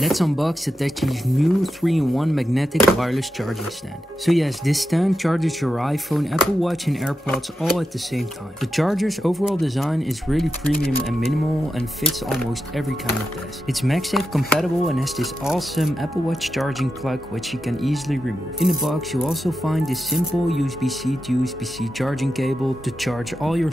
Let's unbox Satechi's new 3-in-1 magnetic wireless charging stand. So yes, this stand charges your iPhone, Apple Watch and AirPods all at the same time. The charger's overall design is really premium and minimal and fits almost every kind of desk. It's MagSafe compatible and has this awesome Apple Watch charging plug which you can easily remove. In the box you'll also find this simple USB-C to USB-C charging cable to charge all your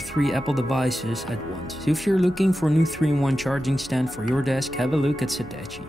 three Apple devices at once. So if you're looking for a new 3-in-1 charging stand for your desk, have a look at Satechi.